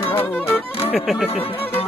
Mazingarula.